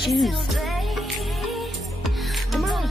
shoes. Come on.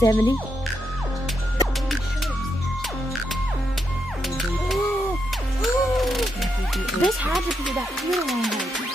Seventy. This had to be that home.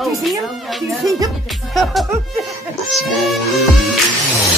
Oh. Do you see him? Do you see him?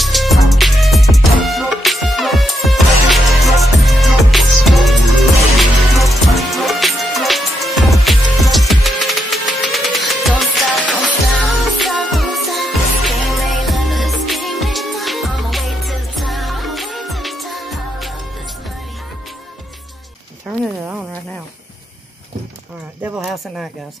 Devil House at night, guys.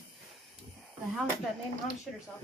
The house that made mom shit herself.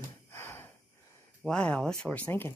Wow, that's what we're thinking.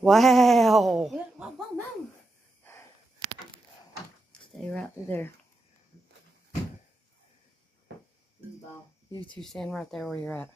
Wow. Whoa, whoa, no. Stay right through there. You two stand right there where you're at.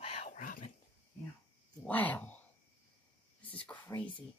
Wow, Robin. Yeah. Wow. This is crazy.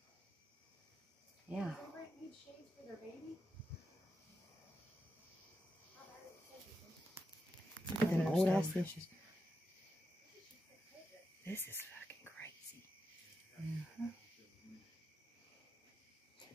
Yeah. Look at them old ass dishes. This is fucking crazy. Uh-huh.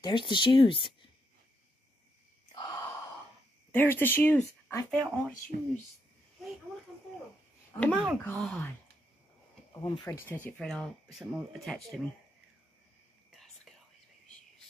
There's the shoes. There's the shoes. I found all the shoes. Wait, I want to come through. Oh my on. God. Oh, I'm afraid to touch it, Fred. I'll, something will attach to me. Guys, look at all these baby shoes.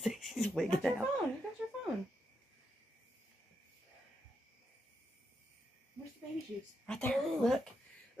Stacy's wigging That's your out. phone. That's your phone. Where's the baby shoes? Right there. Look.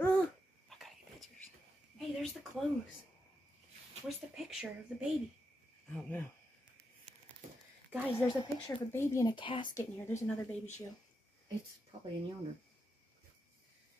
Ugh. I gotta get pictures. Hey, there's the clothes. Where's the picture of the baby? I don't know. Guys, there's a picture of a baby in a casket in here. There's another baby shoe. It's probably in yonder.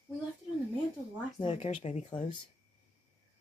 We left it on the mantle the last Look, time. there's baby clothes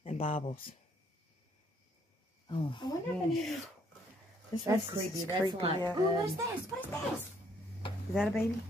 and Bibles. Oh, I wonder if any of these. This That's is creepy. That's creepy. like- yeah. Oh, what um, is this? What is this? Is that a baby?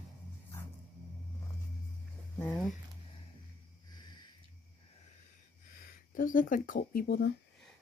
No. Those look like cult people, though.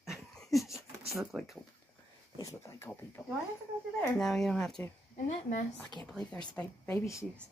These look like cult. These look like cool people. Do I have to go through there? No, you don't have to. In that mess. I can't believe there's ba- baby shoes.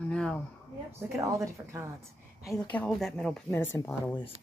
I know. Yep, Look at all the different kinds. Hey, look how old that metal medicine bottle is.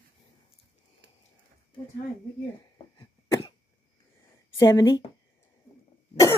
What time? What year? 70?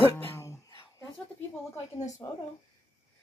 Wow. That's what the people look like in this photo.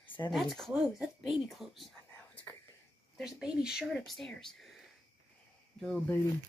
70. That's clothes. That's baby clothes. I know, it's creepy. There's a baby shirt upstairs. Little booty.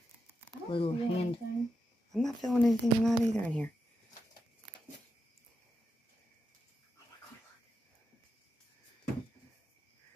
Little hand. anything. I'm not feeling anything tonight either in here.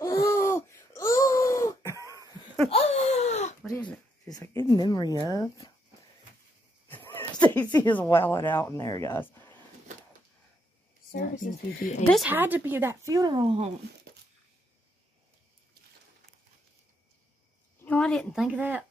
Oh! Oh! oh! What is it? She's like, in memory of. Stacy is wilding out in there, guys. Services. 1958. This had to be that funeral home. You know, I didn't think of that.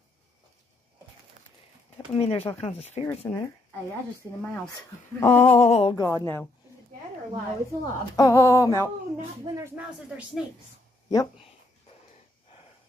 I mean, there's all kinds of spirits in there. Hey, I just seen a mouse. Oh, God, no. Is it dead or no, alive? it's alive. Oh, Mel. Oh, no. When there's mouses, there's snakes. Yep.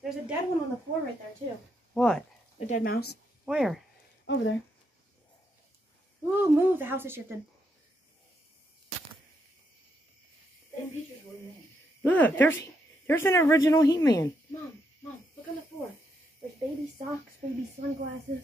There's a dead one on the floor right there, too. What? A dead mouse. Where? Over there. Ooh, move. The house is shifting. Look, there's there's an original He-Man. Mom, Mom, look on the floor. There's baby socks, baby sunglasses.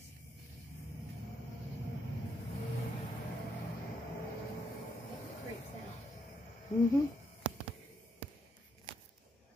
Crates now. Mm-hmm.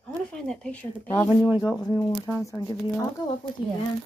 I want to find that picture of the baby. Robin, you want to go up with me one more time so I can get video I'll up? go up with you, Yeah. man.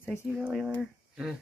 Stacey, you got later? I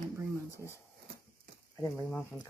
didn't bring mine, sis. I didn't bring mine from the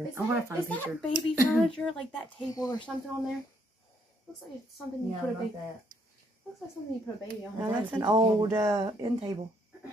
Is I that- find a is that baby furniture, like that table or something on there? Looks like it's something you Yeah, put a baby. that. Looks like something you put a baby on. No, that that's an old uh, end table.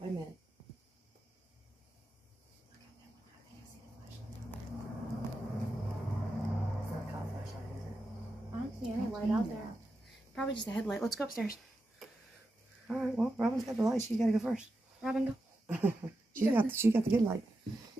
Wait a minute. It's not a car flashlight, is it? I don't see any light out there. Probably just a headlight. Let's go upstairs. All right. Well, Robin's got the light. She's got to go first. Robin, go. She got she got the good light.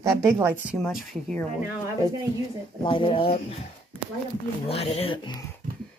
That big light's too much for you here. I know. I was gonna use it. light it up. Light up the. Light it up.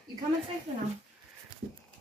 You coming, Stacey, or no?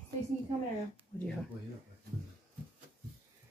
Stacey, you coming or no? What do you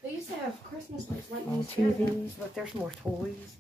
They used to have Christmas lights like these chairs up. TVs. Look, there's more toys.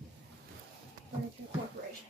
Furniture Corporation.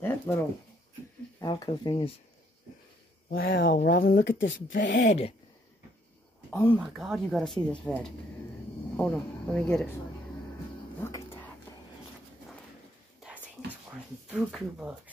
That little alcove thing is. Wow, Robin, look at this bed. Oh my God, you got to see this bed. Hold on, let me get it. Look at that bed. That thing is worth buku bucks.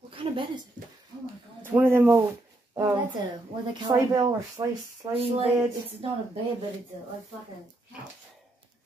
What kind of bed is it? Oh my god. It's one of them old Oh, um, that's a, what they call sleigh it? bell or sleigh sleigh Sleigh- beds. It's not a bed, but it's a, it's like a couch.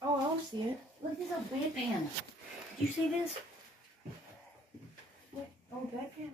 Oh, I want to see it. Look, there's a bedpan. Did you see this? Wait, oh, bedpan.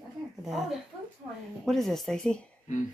Right there. Look Oh, that. the fruit's lying in it. What is this, Stacy? Hmm.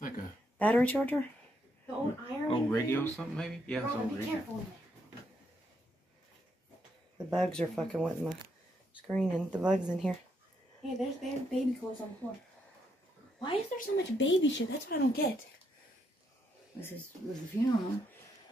Like a Battery charger? The old iron. old radio or something maybe? Yeah, it's Robin, old radio. careful. In there. The bugs are fucking with my screen and the bugs in here. Hey, there's there's baby clothes on the floor. Why is there so much baby shit? That's what I don't get. This is was the funeral.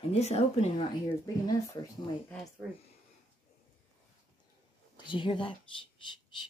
And this opening right here is big enough for somebody to pass through. Did you hear that? Shh, shh, shh.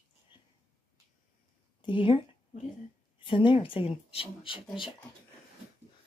Did you hear it? What is it? It's in there. It's saying, shh, Oh my shh, god, shh.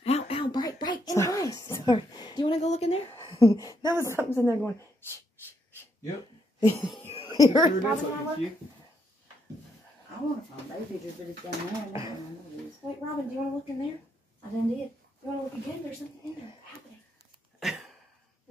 Ow, ow, bright, bright, in the eyes. Sorry. Do you want to go look in there? that was something's in there going, shh, Yep. You heard? Sure it is. Robin, I'll wanna get you. I want to find baby pictures, but it's down there. I know where I know it is. Wait, Robin, do you want to look in there? I done did. You want to look again? There's something in there happening.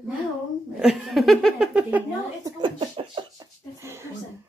No, there's something in there. Did No, it's going. Shh, shh, shh. That's not a person.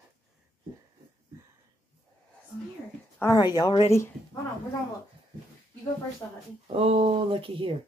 It's weird. All right, y'all ready? Hold on, we're gonna look. You go first, though, honey. Oh, looky here.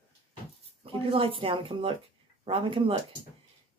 Keep your lights down and come look. Robin, come look.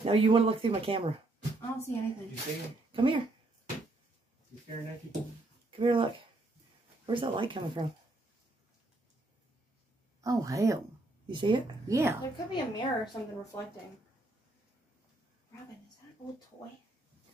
No, you want to look through my camera. I don't see anything. You see him? Come here. You staring at you? Come here look. Where's that light coming from? Oh hell, You see it? yeah. There could be a mirror or something reflecting. Robin, is that an old toy?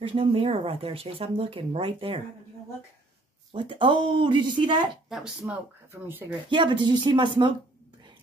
There's no mirror right there, Chase. I'm looking right there. Robin, do you want to look? What? The, oh, did you see that? That was smoke from your cigarette. Yeah, but did you see my smoke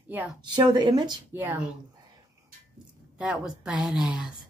Yeah, show the image? yeah. Mm. That was badass.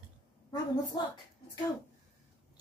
Robin, let's look. Let's go.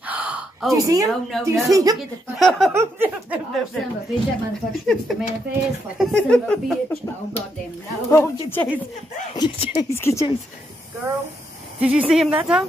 Oh, Do you see him? No, no, Do you no. see him? Get the fuck no, out. no, no, Oh, no, son no. of a bitch, that motherfucker to manifest like a son of a bitch. Oh, goddamn, no. Oh, get Chase. Get Chase. Get Chase. Girl. Did you see him that time?